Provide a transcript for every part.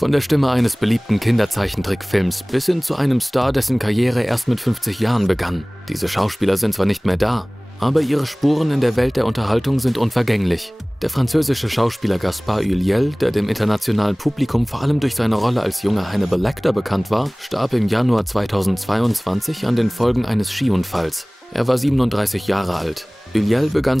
Von der Stimme eines beliebten Kinderzeichentrickfilms bis hin zu einem Star, dessen Karriere erst mit 50 Jahren begann. Diese Schauspieler sind zwar nicht mehr da, aber ihre Spuren in der Welt der Unterhaltung sind unvergänglich. Der französische Schauspieler Gaspard Ulliel, der dem internationalen Publikum vor allem durch seine Rolle als junger Hannibal Lecter bekannt war, starb im Januar 2022 an den Folgen eines Skiunfalls. Er war 37 Jahre alt. Ulliel begann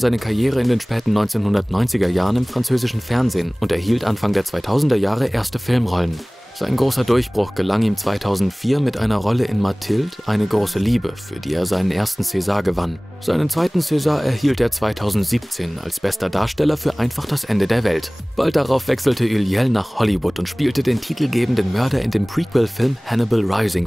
seine Karriere in den späten 1990er Jahren im französischen Fernsehen und erhielt Anfang der 2000er Jahre erste Filmrollen. Sein großer Durchbruch gelang ihm 2004 mit einer Rolle in Mathilde, eine große Liebe, für die er seinen ersten César gewann. Seinen zweiten César erhielt er 2017 als bester Darsteller für Einfach das Ende der Welt. Bald darauf wechselte Ulliel nach Hollywood und spielte den titelgebenden Mörder in dem Prequel-Film Hannibal Rising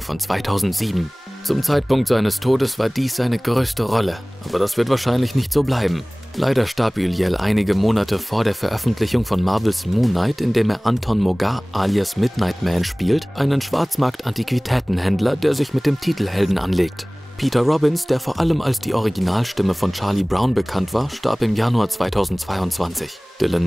von 2007. Zum Zeitpunkt seines Todes war dies seine größte Rolle, aber das wird wahrscheinlich nicht so bleiben. Leider starb Uliel einige Monate vor der Veröffentlichung von Marvels Moon Knight, in dem er Anton Mogar alias Midnight Man spielt, einen Schwarzmarkt-Antiquitätenhändler, der sich mit dem Titelhelden anlegt. Peter Robbins, der vor allem als die Originalstimme von Charlie Brown bekannt war, starb im Januar 2022. Dylan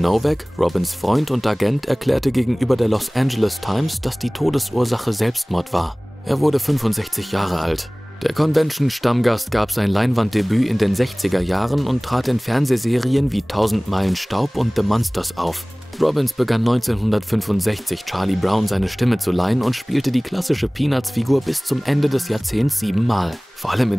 Novak, Robbins Freund und Agent, erklärte gegenüber der Los Angeles Times, dass die Todesursache Selbstmord war. Er wurde 65 Jahre alt. Der Convention-Stammgast gab sein Leinwanddebüt in den 60er Jahren und trat in Fernsehserien wie 1000 Meilen Staub und The Monsters auf. Robbins begann 1965 Charlie Brown seine Stimme zu leihen und spielte die klassische Peanuts-Figur bis zum Ende des Jahrzehnts siebenmal. Vor allem in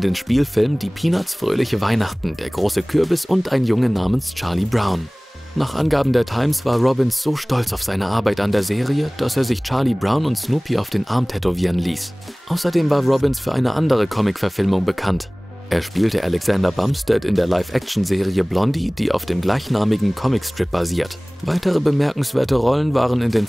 den Spielfilmen Die Peanuts Fröhliche Weihnachten, Der große Kürbis und ein Junge namens Charlie Brown. Nach Angaben der Times war Robbins so stolz auf seine Arbeit an der Serie, dass er sich Charlie Brown und Snoopy auf den Arm tätowieren ließ. Außerdem war Robbins für eine andere Comic-Verfilmung bekannt. Er spielte Alexander Bumstead in der Live-Action-Serie Blondie, die auf dem gleichnamigen Comicstrip basiert. Weitere bemerkenswerte Rollen waren in den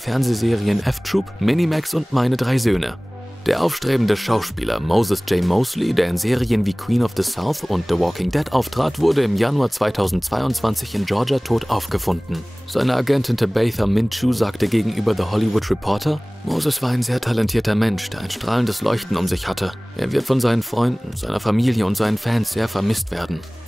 Fernsehserien F-Troop, Minimax und Meine drei Söhne. Der aufstrebende Schauspieler Moses J. Mosley, der in Serien wie Queen of the South und The Walking Dead auftrat, wurde im Januar 2022 in Georgia tot aufgefunden. Seine Agentin Tabitha Minchu sagte gegenüber The Hollywood Reporter, Moses war ein sehr talentierter Mensch, der ein strahlendes Leuchten um sich hatte. Er wird von seinen Freunden, seiner Familie und seinen Fans sehr vermisst werden.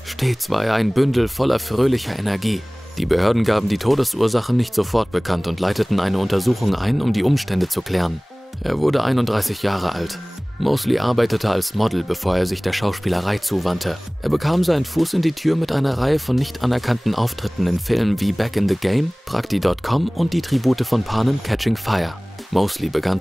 Stets war er ein Bündel voller fröhlicher Energie. Die Behörden gaben die Todesursache nicht sofort bekannt und leiteten eine Untersuchung ein, um die Umstände zu klären. Er wurde 31 Jahre alt. Mosley arbeitete als Model, bevor er sich der Schauspielerei zuwandte. Er bekam seinen Fuß in die Tür mit einer Reihe von nicht anerkannten Auftritten in Filmen wie Back in the Game, Prakti.com und die Tribute von Panem Catching Fire. Mosley begann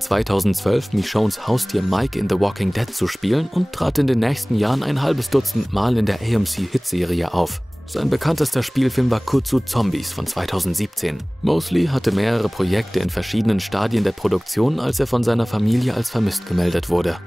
2012 Michonnes Haustier Mike in The Walking Dead zu spielen und trat in den nächsten Jahren ein halbes Dutzend Mal in der AMC-Hitserie auf. Sein bekanntester Spielfilm war Kutsu Zombies von 2017. Mosley hatte mehrere Projekte in verschiedenen Stadien der Produktion, als er von seiner Familie als vermisst gemeldet wurde.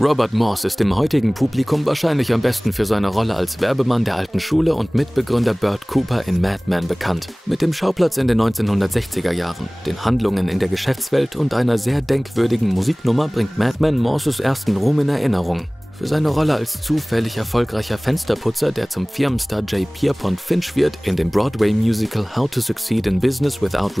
Robert Morse ist dem heutigen Publikum wahrscheinlich am besten für seine Rolle als Werbemann der alten Schule und Mitbegründer Burt Cooper in Mad Men bekannt. Mit dem Schauplatz in den 1960er Jahren, den Handlungen in der Geschäftswelt und einer sehr denkwürdigen Musiknummer bringt Mad Men Morses ersten Ruhm in Erinnerung. Für seine Rolle als zufällig erfolgreicher Fensterputzer, der zum Firmenstar J. Pierpont Finch wird, in dem Broadway-Musical How to Succeed in Business Without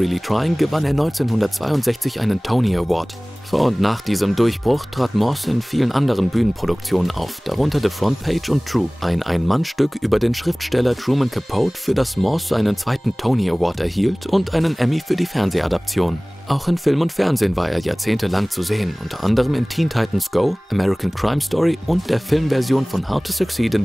Really Trying gewann er 1962 einen Tony Award. Vor und nach diesem Durchbruch trat Moss in vielen anderen Bühnenproduktionen auf, darunter The Front Page und True, ein Ein-Mann-Stück über den Schriftsteller Truman Capote, für das Moss seinen zweiten Tony Award erhielt und einen Emmy für die Fernsehadaption. Auch in Film und Fernsehen war er jahrzehntelang zu sehen, unter anderem in Teen Titans Go, American Crime Story und der Filmversion von How to Succeed in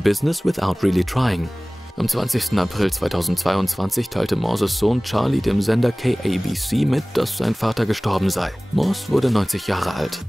Business Without Really Trying. Am 20. April 2022 teilte Morses Sohn Charlie dem Sender KABC mit, dass sein Vater gestorben sei. Morse wurde 90 Jahre alt.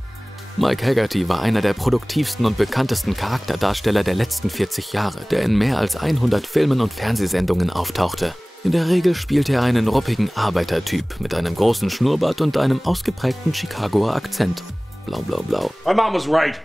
Mike Haggerty war einer der produktivsten und bekanntesten Charakterdarsteller der letzten 40 Jahre, der in mehr als 100 Filmen und Fernsehsendungen auftauchte. In der Regel spielte er einen ruppigen Arbeitertyp mit einem großen Schnurrbart und einem ausgeprägten Chicagoer Akzent. Blau, blau, blau. My mom was right.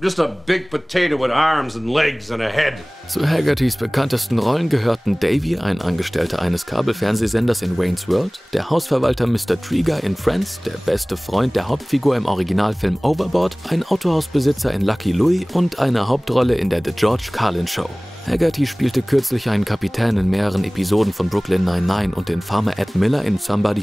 Just a big potato with arms and legs and a head. Zu Haggertys bekanntesten Rollen gehörten Davy, ein Angestellter eines Kabelfernsehsenders in Wayne's World, der Hausverwalter Mr. Trigger in Friends, der beste Freund der Hauptfigur im Originalfilm Overboard, ein Autohausbesitzer in Lucky Louie und eine Hauptrolle in der The George Carlin Show. Haggerty spielte kürzlich einen Kapitän in mehreren Episoden von Brooklyn 99 und den Farmer Ed Miller in Somebody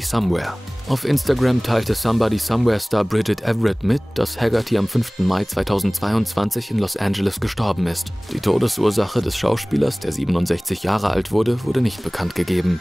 Somewhere. Auf Instagram teilte Somebody Somewhere Star Bridget Everett mit, dass Haggerty am 5. Mai 2022 in Los Angeles gestorben ist. Die Todesursache des Schauspielers, der 67 Jahre alt wurde, wurde nicht bekannt gegeben.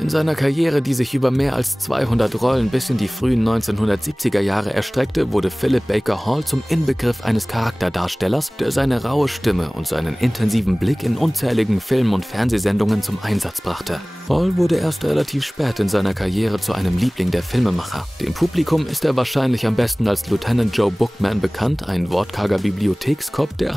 In seiner Karriere, die sich über mehr als 200 Rollen bis in die frühen 1970er Jahre erstreckte, wurde Philip Baker Hall zum Inbegriff eines Charakterdarstellers, der seine raue Stimme und seinen intensiven Blick in unzähligen Film- und Fernsehsendungen zum Einsatz brachte. Hall wurde erst relativ spät in seiner Karriere zu einem Liebling der Filmemacher. Dem Publikum ist er wahrscheinlich am besten als Lieutenant Joe Bookman bekannt, ein wortkarger Bibliothekskopf, der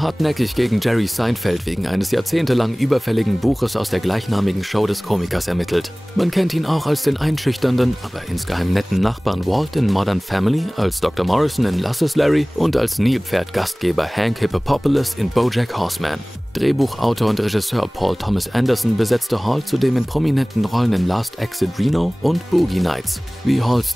hartnäckig gegen Jerry Seinfeld wegen eines jahrzehntelang überfälligen Buches aus der gleichnamigen Show des Komikers ermittelt. Man kennt ihn auch als den einschüchternden, aber insgeheim netten Nachbarn Walt in Modern Family, als Dr. Morrison in Lusses Larry und als Nilpferd-Gastgeber Hank Hippopopoulos in Bojack Horseman. Drehbuchautor und Regisseur Paul Thomas Anderson besetzte Hall zudem in prominenten Rollen in Last Exit Reno und Boogie Nights. Wie Halls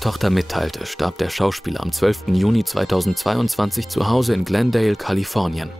Tochter mitteilte, starb der Schauspieler am 12. Juni 2022 zu Hause in Glendale, Kalifornien.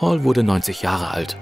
Hall wurde 90 Jahre alt.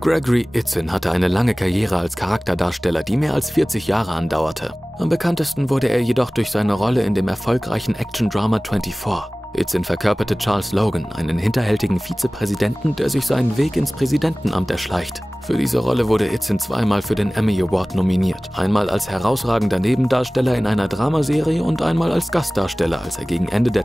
Gregory Itzin hatte eine lange Karriere als Charakterdarsteller, die mehr als 40 Jahre andauerte. Am bekanntesten wurde er jedoch durch seine Rolle in dem erfolgreichen Action-Drama 24. Itzin verkörperte Charles Logan, einen hinterhältigen Vizepräsidenten, der sich seinen Weg ins Präsidentenamt erschleicht. Für diese Rolle wurde Itzin zweimal für den Emmy Award nominiert. Einmal als herausragender Nebendarsteller in einer Dramaserie und einmal als Gastdarsteller, als er gegen Ende der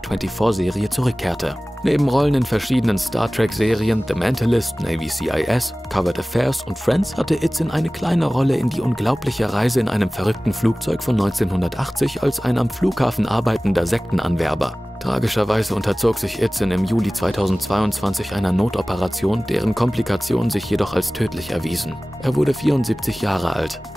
24-Serie zurückkehrte. Neben Rollen in verschiedenen Star Trek-Serien The Mentalist, Navy CIS, Covered Affairs und Friends hatte Itzin eine kleine Rolle in die unglaubliche Reise in einem verrückten Flugzeug von 1980 als ein am Flughafen arbeitender Sektenanwerber. Tragischerweise unterzog sich Itzin im Juli 2022 einer Notoperation, deren Komplikationen sich jedoch als tödlich erwiesen. Er wurde 74 Jahre alt.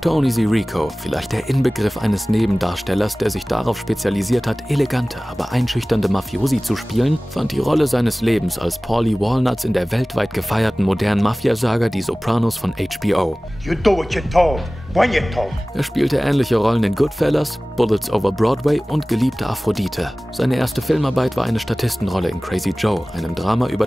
Tony Zirico, vielleicht der Inbegriff eines Nebendarstellers, der sich darauf spezialisiert hat, elegante, aber einschüchternde Mafiosi zu spielen, fand die Rolle seines Lebens als Paulie Walnuts in der weltweit gefeierten modernen Mafiasaga Die Sopranos von HBO. You do what you're told. Er spielte ähnliche Rollen in Goodfellas, Bullets Over Broadway und Geliebte Aphrodite. Seine erste Filmarbeit war eine Statistenrolle in Crazy Joe, einem Drama über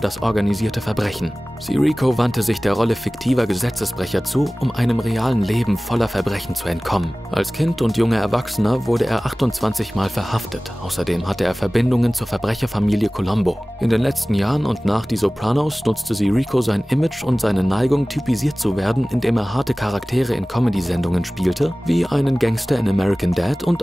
das organisierte Verbrechen. Sirico wandte sich der Rolle fiktiver Gesetzesbrecher zu, um einem realen Leben voller Verbrechen zu entkommen. Als Kind und junger Erwachsener wurde er 28 Mal verhaftet. Außerdem hatte er Verbindungen zur Verbrecherfamilie Colombo. In den letzten Jahren und nach Die Sopranos nutzte Sirico sein Image und seine Neigung, typisiert zu werden, indem er harte Charaktere in Comedy-Sendungen Sendungen spielte, wie einen Gangster in American Dad und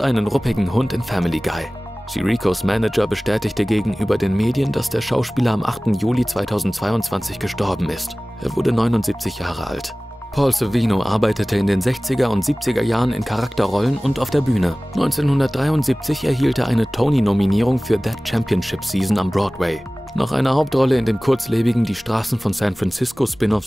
einen ruppigen Hund in Family Guy. Siricos Manager bestätigte gegenüber den Medien, dass der Schauspieler am 8. Juli 2022 gestorben ist. Er wurde 79 Jahre alt. Paul Savino arbeitete in den 60er und 70er Jahren in Charakterrollen und auf der Bühne. 1973 erhielt er eine Tony-Nominierung für That Championship Season am Broadway. Nach einer Hauptrolle in dem kurzlebigen Die Straßen von San Francisco Spin-off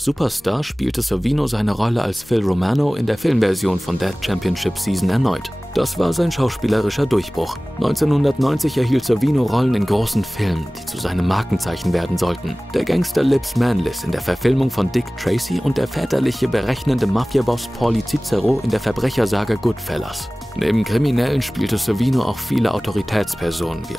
Superstar spielte Savino seine Rolle als Phil Romano in der Filmversion von That Championship Season erneut. Das war sein schauspielerischer Durchbruch. 1990 erhielt Savino Rollen in großen Filmen, die zu seinem Markenzeichen werden sollten. Der Gangster Lips Manless in der Verfilmung von Dick Tracy und der väterliche berechnende Mafiaboss Paulie Cicero in der Verbrechersaga Goodfellas. Neben Kriminellen spielte Savino auch viele Autoritätspersonen, wie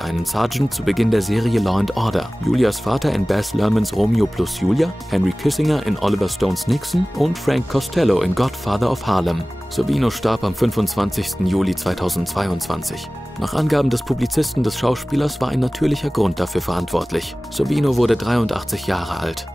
einen Sergeant zu Beginn der Serie Law and Order, Julias Vater in Baz Luhrmanns Romeo plus Julia, Henry Kissinger in Oliver Stones Nixon und Frank Costello in Godfather of Harlem. Savino starb am 25. Juli 2022. Nach Angaben des Publizisten des Schauspielers war ein natürlicher Grund dafür verantwortlich. Savino wurde 83 Jahre alt.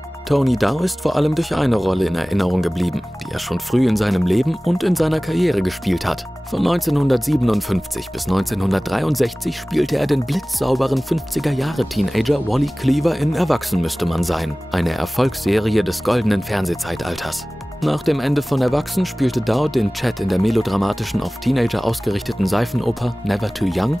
Tony Dow ist vor allem durch eine Rolle in Erinnerung geblieben, die er schon früh in seinem Leben und in seiner Karriere gespielt hat. Von 1957 bis 1963 spielte er den blitzsauberen 50er-Jahre-Teenager Wally Cleaver in Erwachsen müsste man sein, eine Erfolgsserie des goldenen Fernsehzeitalters. Nach dem Ende von Erwachsen spielte Dow den Chat in der melodramatischen auf Teenager ausgerichteten Seifenoper Never Too Young,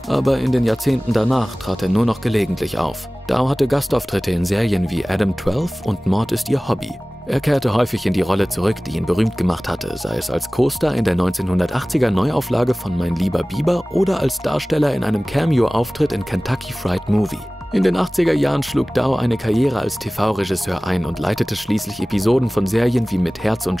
aber in den Jahrzehnten danach trat er nur noch gelegentlich auf. Dow hatte Gastauftritte in Serien wie Adam 12 und Mord ist ihr Hobby. Er kehrte häufig in die Rolle zurück, die ihn berühmt gemacht hatte, sei es als Co-Star in der 1980er Neuauflage von Mein lieber Biber oder als Darsteller in einem Cameo-Auftritt in Kentucky Fried Movie. In den 80er Jahren schlug Dow eine Karriere als TV-Regisseur ein und leitete schließlich Episoden von Serien wie Mit Herz und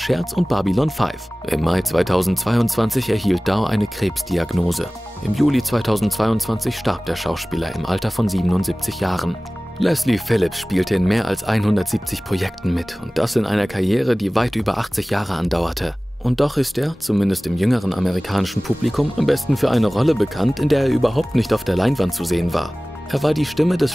Scherz und Babylon 5. Im Mai 2022 erhielt Dow eine Krebsdiagnose. Im Juli 2022 starb der Schauspieler im Alter von 77 Jahren. Leslie Phillips spielte in mehr als 170 Projekten mit und das in einer Karriere, die weit über 80 Jahre andauerte. Und doch ist er, zumindest im jüngeren amerikanischen Publikum, am besten für eine Rolle bekannt, in der er überhaupt nicht auf der Leinwand zu sehen war. Er war die Stimme des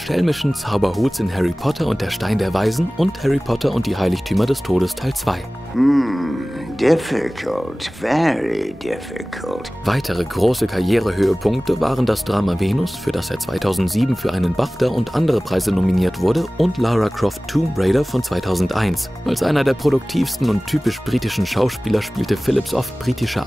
schelmischen Zauberhuts in Harry Potter und der Stein der Weisen und Harry Potter und die Heiligtümer des Todes Teil 2. Hmm, difficult, very difficult. Weitere große Karrierehöhepunkte waren das Drama Venus, für das er 2007 für einen BAFTA und andere Preise nominiert wurde, und Lara Croft Tomb Raider von 2001. Als einer der produktivsten und typisch britischen Schauspieler spielte Phillips oft britische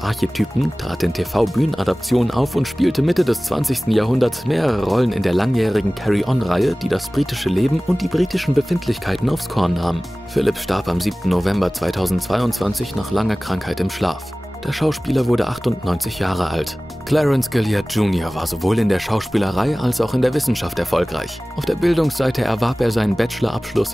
Archetypen, trat in TV-Bühnenadaptionen auf und spielte Mitte des 20. Jahrhunderts mehrere Rollen in der langjährigen Carry-On-Reihe, die das britische Leben und die britischen Befindlichkeiten aufs Korn nahm. Phillips starb am 7. November 2022 nach langer Krankheit im Schlaf. Der Schauspieler wurde 98 Jahre alt. Clarence Gilliard Jr. war sowohl in der Schauspielerei als auch in der Wissenschaft erfolgreich. Auf der Bildungsseite erwarb er seinen Bachelorabschluss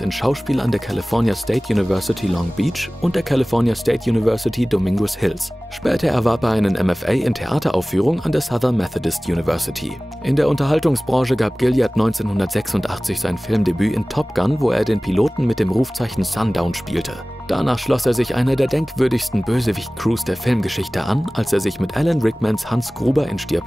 in Schauspiel an der California State University Long Beach und der California State University Dominguez Hills. Später erwarb er einen MFA in Theateraufführung an der Southern Methodist University. In der Unterhaltungsbranche gab Gilliard 1986 sein Filmdebüt in Top Gun, wo er den Piloten mit dem Rufzeichen Sundown spielte. Danach schloss er sich einer der denkwürdigsten Bösewicht-Crews der Filmgeschichte an, als er sich mit Alan Rickmans Hans Gruber in Stirb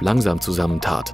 langsam zusammentat.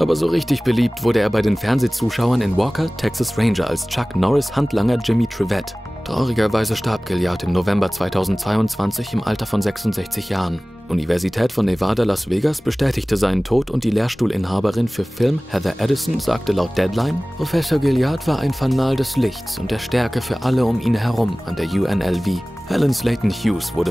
Aber so richtig beliebt wurde er bei den Fernsehzuschauern in Walker, Texas Ranger als Chuck Norris Handlanger Jimmy Trivette. Traurigerweise starb Gilliard im November 2022 im Alter von 66 Jahren. Universität von Nevada, Las Vegas bestätigte seinen Tod und die Lehrstuhlinhaberin für Film Heather Edison sagte laut Deadline, Professor Gilliard war ein Fanal des Lichts und der Stärke für alle um ihn herum an der UNLV. Helen Slayton Hughes wurde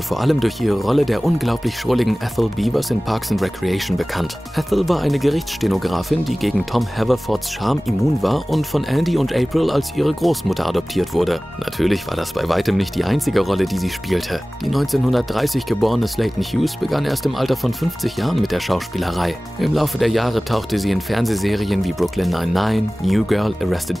vor allem durch ihre Rolle der unglaublich schrulligen Ethel Beavers in Parks and Recreation bekannt. Ethel war eine Gerichtsstenografin, die gegen Tom Haverfords Charme immun war und von Andy und April als ihre Großmutter adoptiert wurde. Natürlich war das bei weitem nicht die einzige Rolle, die sie spielte. Die 1930 geborene Slayton Hughes begann erst im Alter von 50 Jahren mit der Schauspielerei. Im Laufe der Jahre tauchte sie in Fernsehserien wie Brooklyn Nine-Nine, New Girl, Arrested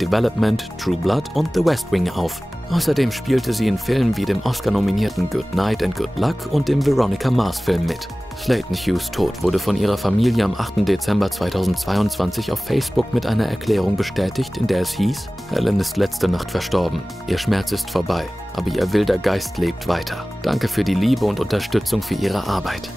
Development, True Blood und The West Wing auf. Außerdem spielte sie in Filmen wie dem Oscar-nominierten Good Night and Good Luck und dem Veronica Mars-Film mit. Slayton Hughes Tod wurde von ihrer Familie am 8. Dezember 2022 auf Facebook mit einer Erklärung bestätigt, in der es hieß, Helen ist letzte Nacht verstorben. Ihr Schmerz ist vorbei, aber ihr wilder Geist lebt weiter. Danke für die Liebe und Unterstützung für ihre Arbeit.